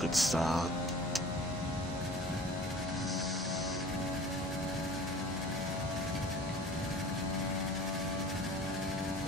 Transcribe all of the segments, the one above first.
good start.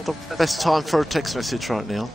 The best time for a text message right now.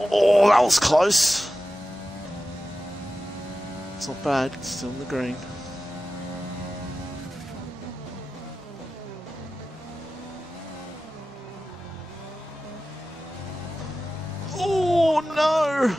Oh, that was close. It's not bad, it's still in the green. No!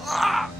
Ah!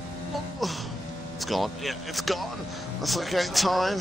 It's gone. Yeah, it's gone. That's okay. Time.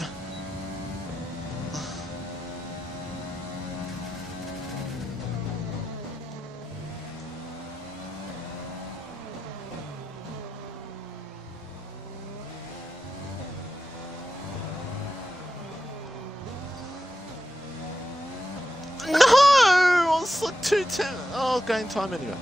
Like 210. Oh, game time anyway.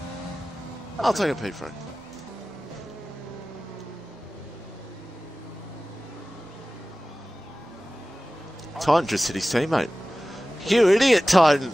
I'll take a P for it. Titan just hit his teammate. You idiot, Titan!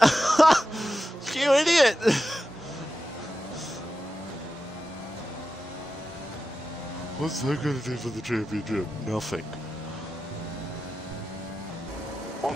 you idiot! What's that going to do for the championship? Nothing.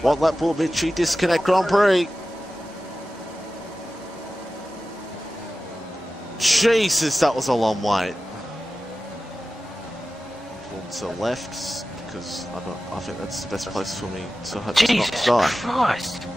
What lap will Mitchie disconnect Grand Prix? Jesus, that was a long wait. Pull to the left because I don't. I think that's the best place for me to hope to not Jesus die. Christ!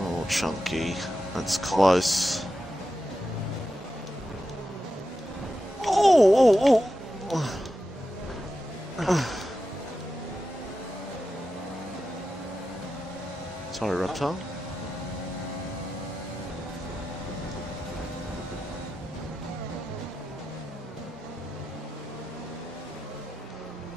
Oh, chunky. That's close.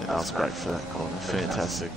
That was great for that corner. Fantastic.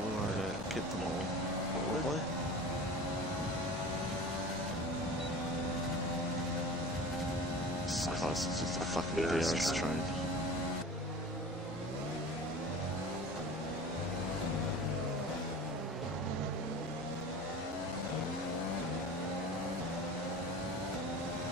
Going to get them all. Probably. Just a fucking DRS train.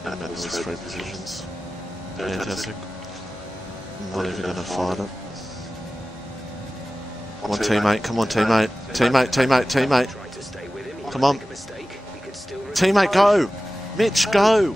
And those three positions. Fantastic. Not even gonna fight it. Teammate. Come on, teammate. Teammate, teammate, teammate. Come on. Teammate, go! Mitch, go!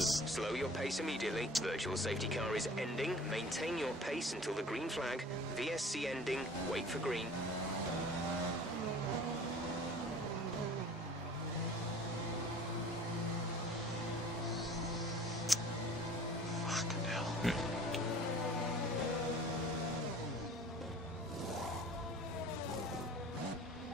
Slow your pace immediately. Virtual safety car is ending. Maintain your pace until the green flag. VSC ending. Wait for green.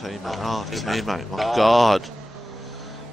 Teammate. Oh, teammate. My God.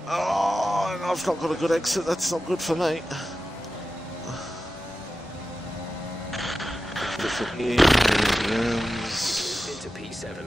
Oh, and I've not got a good exit. That's not good for me. Different Into P7.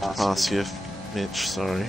Pass you, Mitch. Sorry.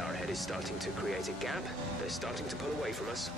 Car ahead is starting to create a gap. They're starting to pull away from us.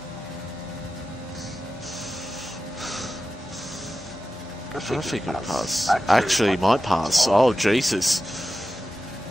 I if he can pass. Actually, might pass. Oh, Jesus.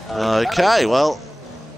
Okay, well,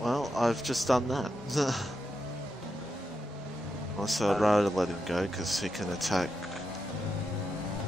well, I've just done that. also, I'd rather let him go because he can attack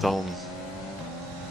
Dom,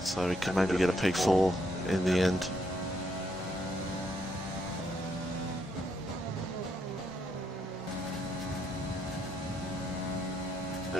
so we can maybe get a P4 in the end.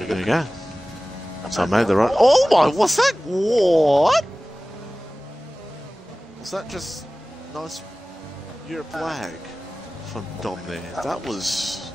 There you go. So I made the right. Oh my! What's that? What? Was that just nice Europe uh, flag from Dom there? That was.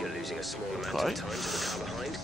You're losing a small amount Okay. of time to the car behind.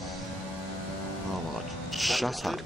Oh my! Shut up!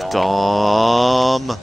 Understood. Copy that. Fuck Dom!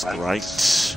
Fuck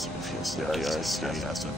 Passing if he has no DRS, yeah, he hasn't.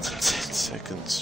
Ten seconds,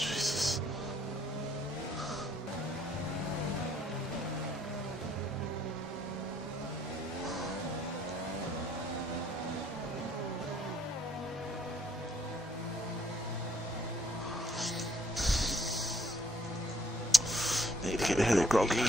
Need to get a little groggy.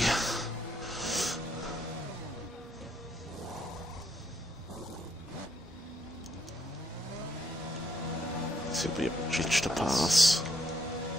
This will be a bitch to pass.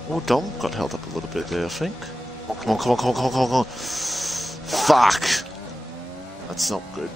Oh, Dom got held up a little bit there, I think. Come on, come on, come on, come on, come on, come on. Fuck! That's not good.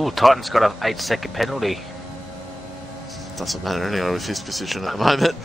Ooh, Titan's got an 8 second penalty. Doesn't matter anyway with his position at the moment.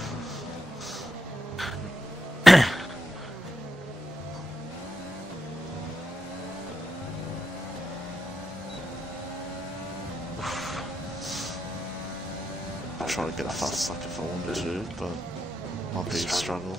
Try to get a fast suck if I wanted to, but might be a struggle.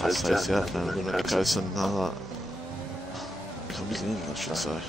I'll say yeah, no, I'm gonna go some uh, comes in, I should say.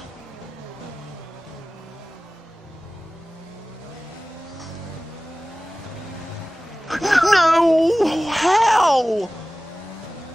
No! How?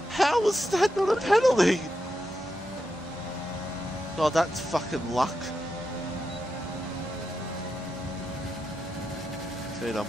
How was that not a penalty? God, that's fucking luck. See you,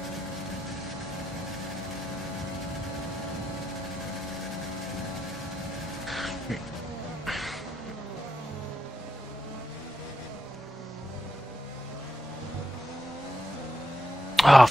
Dom.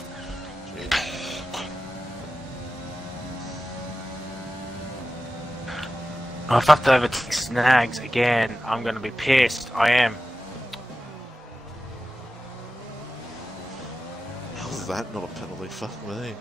Oh, if I have to overtake snags again, I'm gonna be pissed. I am. How that, not a penalty. Fuck me.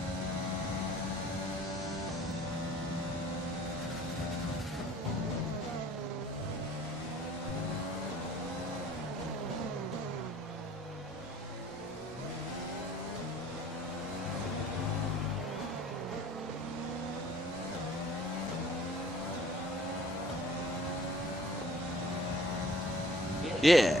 Yeah.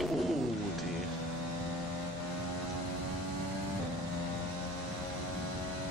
Oh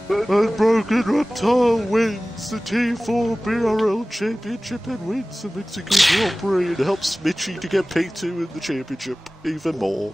dear. Unbroken Reptile wins the T4 BRL Championship and wins the Mexican Grand Prix and helps Mitchie to get P2 in the championship even more.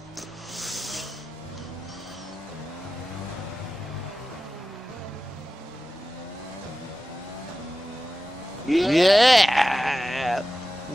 Yeah!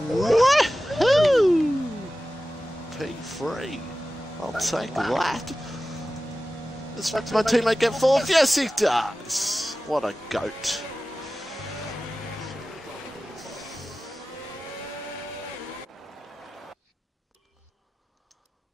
Woohoo! P3. I'll take that. Does my teammate get fourth? Yes, he does. What a goat.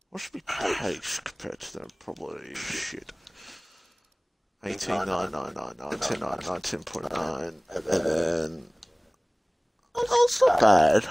What should be pace compared to them? Probably shit. 18, 9, 9, 9, 9, 10, 9, 9, 10.9, and then... Oh, it's not bad.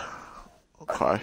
Okay.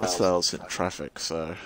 That in traffic, so...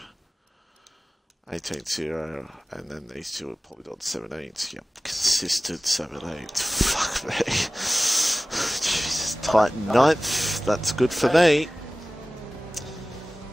18 0, and then these two are probably got 17s. Yep, consistent 17s. Fuck me. Jesus, Titan ninth. That's good for me.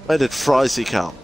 Where did Frizy come?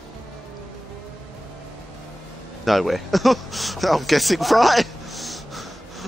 Nowhere. I'm guessing Fry.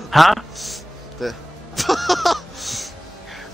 Huh?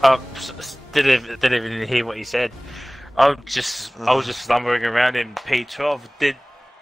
S- s- didn't didn't even hear what he said. I was just I was just slumbering around in P12. Did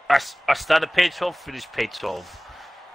I, I started P12, finished P12.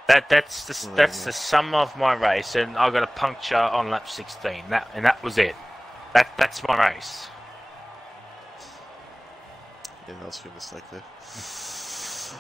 That that's the s- that's the sum of my race, and I got a puncture on lap 16. That and that was it. That that's my race. Yeah, that was a mistake there.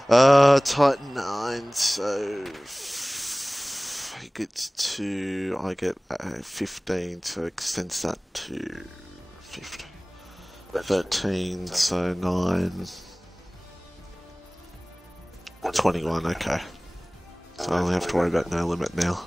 Uh, Titan 9, so f- he gets to, I get uh, 15, so extends that to 15. 13, so 9. 21, okay. So I only have to worry about no limit now.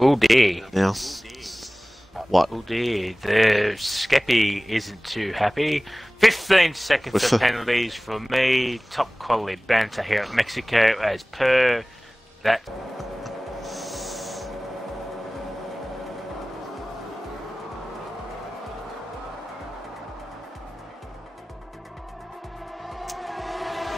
Oh dear, Now, what? oh dear. The Skeppy isn't too happy. 15 seconds With of the- penalties for me. Top quality banter here at Mexico, as per that.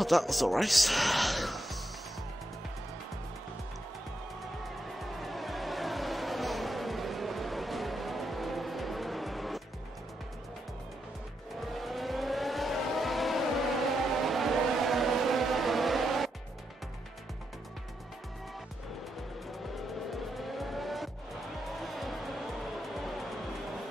Oh, that was a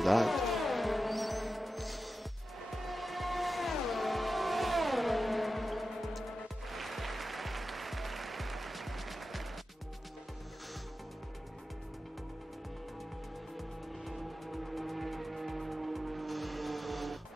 that.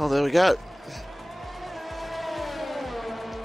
Oh, there we go.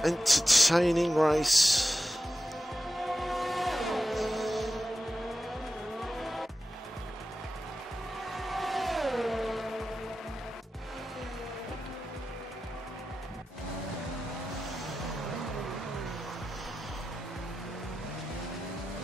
Entertaining race.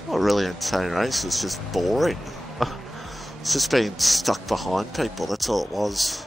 Not really entertaining eh? race, it's just boring. it's just being stuck behind people, that's all it was.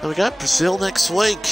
There we go, Brazil next week.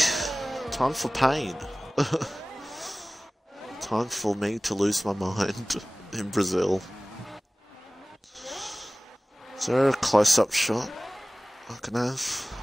Time for pain. Time for me to lose my mind in Brazil. Is there a close-up shot I can have?